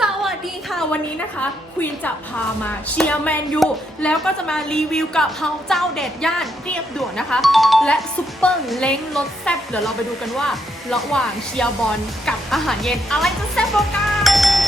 สวัสดีค่ะวันนี้นะคะควีนจะพามาเชียร์แมนยูแล้วก็จะมารีวิวกะเพราเจ้าเด็ดย่านเรียบด่วนนะคะ และซุปเปอร์เล้งรสแซ่บเดี๋ยวเราไปดูกันว่า ระหว่างเชียร์บอลกับอาหารเย็นอะไรจะแซ่บกว่ากัน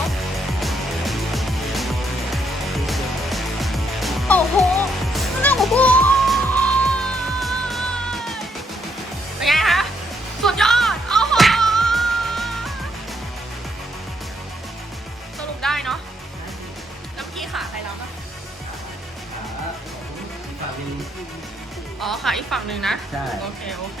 อ๋อขาอีกฝั่งหนึ่งนะ ใช่ โอเค โอเค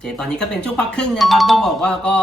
เจตอนนี้ก็เป็นช่วงพักครึ่งนะครับต้องบอกว่าก็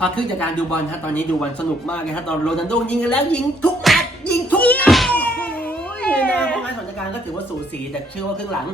พักครึ่งจากการดูบอลฮะตอนนี้ดูบอลสนุกมากเลยฮะตอนโรนัลโดยิงกันแล้วยิงทุกนัดยิงทุกนัดโอ้ยนะเพราะงั้นสถานการณ์ก็ถือว่าสูสีแต่เชื่อว่าครึ่งหลัง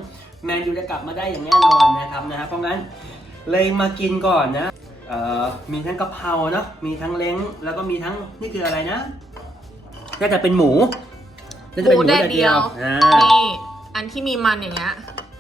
แมนยูจะกลับมาได้อย่างแน่นอนนะครับนะฮะเพราะงั้นเลยมากินก่อนนะเอ่อมีทั้งกะเพราเนาะมีทั้งเล้งแล้วก็มีทั้งนี่คืออะไรนะน่าจะเป็นหมู น่าจะเป็นหมูแดดเดียว อ่านี่ อันที่มีมันอย่างเงี้ย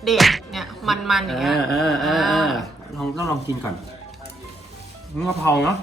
เด็ดเนี่ยมันมันๆอย่างเงี้ยอ่าอ่าอ่าอ่าลองต้องลองกินก่อนนี่กะเพราเนาะ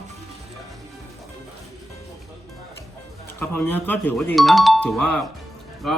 กะเพราเนี้ยก็ถือว่าดีนะถือว่าก็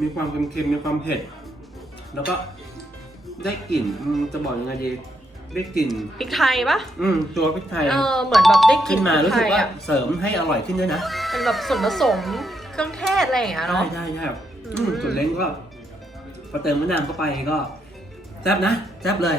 มีความเค็มๆมีความเผ็ด แล้วก็ได้กลิ่นอืมจะบอกยังไงดีได้กลิ่น พริกไทยปะอืมตัวพริกไทยเออเหมือนแบบได้กลิขึ้นนมาพริรู้กไทสึกยว่าอะเสริมให้อร่อยขึ้นด้วยนะ เป็นแบบส่วนผสมเค รื่องเทศอะไรอย่างเงี้ยใช่เนาะ ใช่ใช่อือืมมส่วนเล้งก็พอเติมมะนาวเข้าไปก็แซ่บนะแซ่บเลย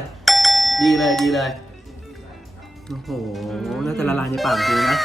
ดีเลยดีเลยโอ้โหน่าจะละลายในปากจริงนะ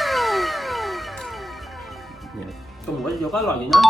เนี่ยตัวหมูเดียวก็อร่อยดีนะ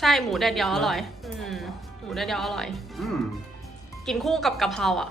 ใช่หมูแดดเดียวอร่อย อืมหมูแดดเดียวอร่อย อืมกินคู่กับกะเพราอะ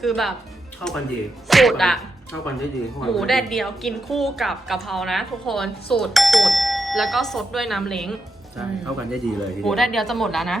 คือแบบ เข้ากันดีสูตรอะ เข้ากันได้ดีเข้ากันหมูแดดเดียวกินคู่กับกะเพรานะ ทุกคนสูตรสูตร แล้วก็สดด้วยน้ำเล้ง ใช่เข้ากันได้ดีเลยทีหมูแดดเดียวจะหมดแล้วนะ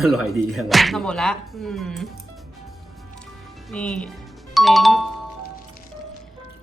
อร่อยดีอร่อยจะหมดแล้วอืม นี่ เล้ง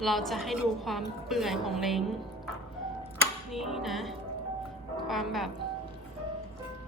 เราจะให้ดูความเปื่อยของเล้ง นี่นะ ความแบบ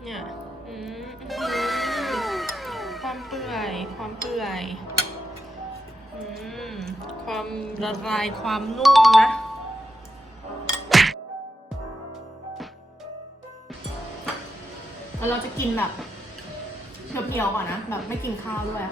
เนี่ย อืมอื้อหือความเปื่อย ความเปื่อย อืม ความละลายความนุ่มนะ แล้วเราจะกินแบบเพียวๆก่อนนะ แบบไม่กินข้าวด้วย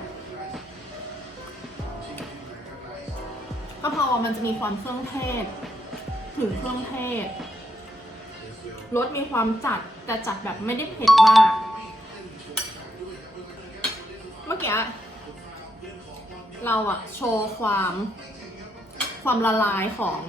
กะเพราอมันจะมีความเครื่องเทศ ถึงเครื่องเทศรสมีความจัดแต่จัดแบบไม่ได้เผ็ดมาก เมื่อกี้เราอะโชว์ความความละลายของ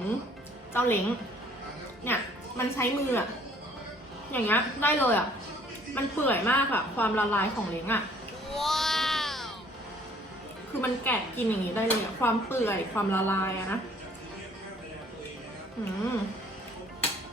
เจ้าเล้งเนี่ย มันใช้มืออะอย่างเงี้ยได้เลยอะ มันเปื่อยมากอะความละลายของเล้งอะคือมันแกะกินอย่างนี้ได้เลยอะความเปื่อยความละลายอะนะอืม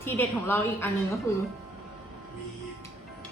ทีเด็ดของเราอีกอันหนึงก็คือ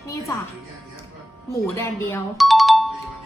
นี่จ้ะหมูแดดเดียว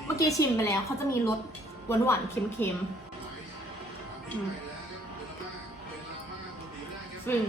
เมื่อกี้ชิมไปแล้วเขาจะมีรสหวานหวานๆเค็มๆอืมฟิน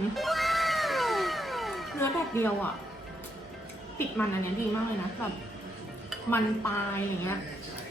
เนื้อแดดเดียวอะ ติดมันอันเนี้ยดีมากเลยนะแบบมันปลายอย่างเงี้ย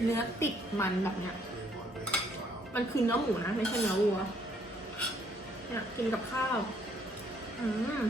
เนื้อติดมันแบบเนี้ย มันคือเนื้อหมูนะไม่ใช่เนื้อวัว เนี่ยกินกับข้าว อืม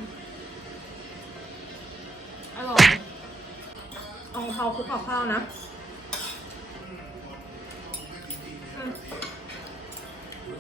อร่อยเอาเพราคลุกกับข้าวนะ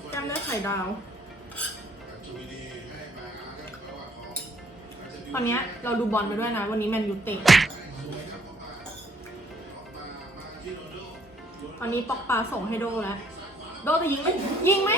แก้มด้วยไข่ดาว ตอนเนี้ยเราดูบอลไปด้วยนะ วันนี้แมนยูเตะตอนนี้ปอกปลาส่งให้โดแล้ว โดจะยิงไหมยิงไหม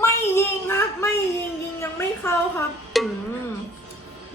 ไม่ยิงครับ ไม่ยิงยิงยังไม่เข้าครับ อืม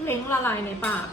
เล้งละลายในปาก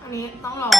อันนี้ต้องลอง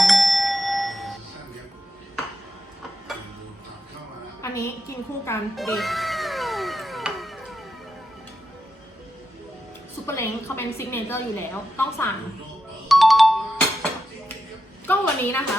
นี้กินคู่กันเด็กซุปเปอร์เล้งเขาเป็นซิกเนเจอร์อยู่แล้ว ต้องสั่ง ก็วันนี้นะคะ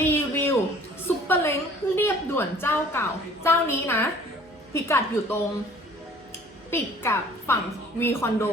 รีวิวซุปเปอร์เล้งเรียบด่วนเจ้าเก่า เจ้านี้นะ พิกัดอยู่ตรง ติดกับฝั่งวีคอนโด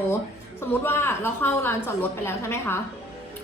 สมมุติว่าเราเข้าร้านจอดรถไปแล้วใช่ไหมคะ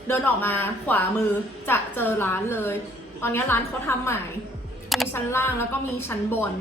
เดินออกมาขวามือจะเจอร้านเลย ตอนนี้ร้านเขาทำใหม่ มีชั้นล่างแล้วก็มีชั้นบน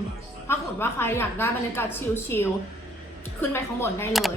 ถ้าสมมติว่าใครอยากได้บรรยากาศชิลๆ ขึ้นไปข้างบนได้เลย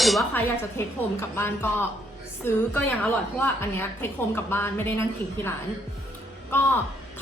หรือว่าใครอยากจะเทคโฮมกลับบ้านก็ซื้อก็ยังอร่อย เพราะว่าอันเนี้ยเทคโฮมกลับบ้านไม่ได้นั่งกินที่ร้าน ก็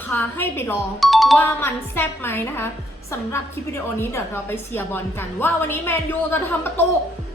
ท้าให้ไปลองว่ามันแซ่บไหมนะคะสำหรับคลิปวิดีโอนี้เดี๋ยวเราไปเชียร์บอลกัน ว่าวันนี้แมนยูจะทำประตู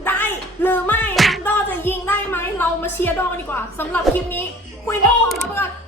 ได้หรือไม่ดอจะยิงได้ไหมเรามาเชียร์ดอกันดีกว่าสำหรับคลิปนี้คุยไม่พอแล้วเพื่อนแล้วเห